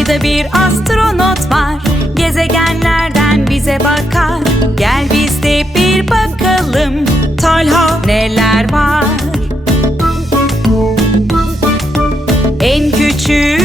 Ayda bir astronot var. Gezegenlerden bize bakar. Gel biz de bir bakalım Talha neler var. En küçüğü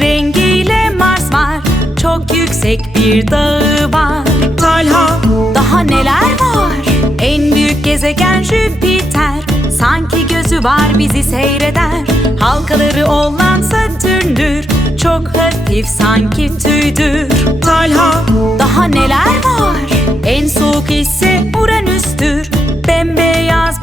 rengiyle Mars var. Çok yüksek bir dağı var. Talha. Daha neler var? En büyük gezegen Jüpiter. Sanki gözü var bizi seyreder. Halkaları olan Satürn'dür Çok hafif sanki tüydür. Talha. Daha neler var? En soğuk ise Uranüs'tür. Bembeyaz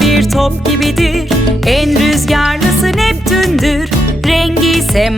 bir top gibidir. En rüzgarlısı Neptün'dür. Rengi ise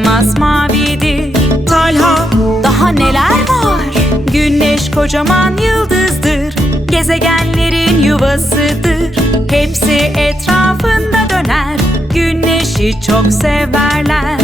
masmavidir Talha Daha neler var? Güneş kocaman yıldızdır. Gezegenlerin yuvasıdır. Hepsi etrafında döner. Güneşi çok severler